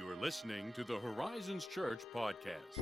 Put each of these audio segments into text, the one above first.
You are listening to the Horizons Church podcast.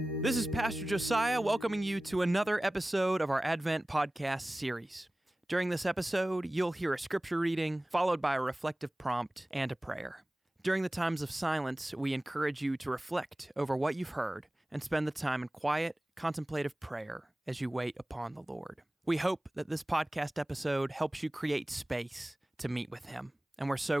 This is Pastor Josiah welcoming you to another episode of our Advent podcast series. During this episode, you'll hear a scripture reading, followed by a reflective prompt and a prayer. During the times of silence, we encourage you to reflect over what you've heard and spend the time in quiet, contemplative prayer as you wait upon the Lord. We hope that this podcast episode helps you create space to meet with Him, and we're so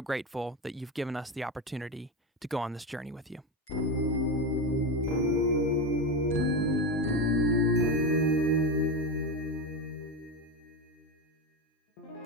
grateful that you've given us the opportunity to go on this journey with you.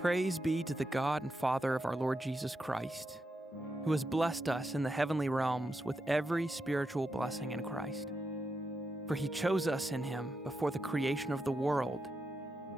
Praise be to the God and Father of our Lord Jesus Christ, who has blessed us in the heavenly realms with every spiritual blessing in Christ. For he chose us in him before the creation of the world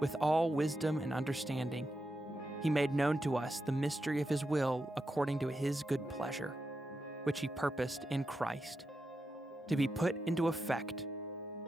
With all wisdom and understanding, he made known to us the mystery of his will according to his good pleasure, which he purposed in Christ, to be put into effect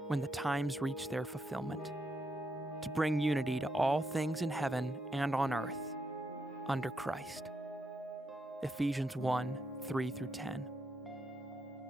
when the times reach their fulfillment, to bring unity to all things in heaven and on earth under Christ. Ephesians 1 3 through 10.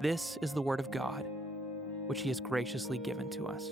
This is the Word of God, which He has graciously given to us.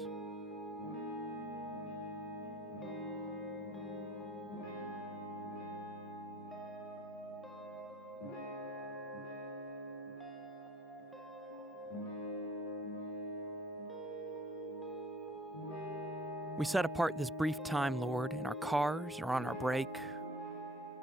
We set apart this brief time, Lord, in our cars or on our break,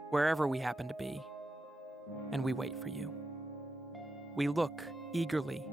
wherever we happen to be, and we wait for you. We look eagerly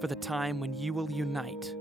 for the time when you will unite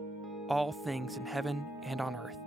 all things in heaven and on earth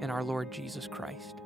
in our Lord Jesus Christ.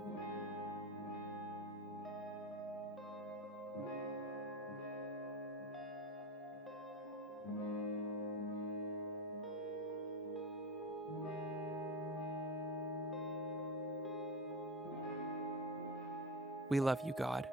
We love you, God.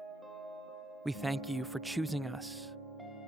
We thank you for choosing us,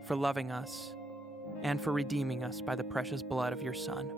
for loving us, and for redeeming us by the precious blood of your Son.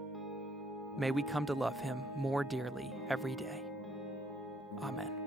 May we come to love him more dearly every day. Amen.